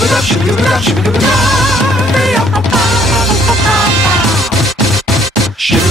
Shimmy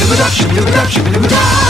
the duck, shimmy the duck, shimmy the duck.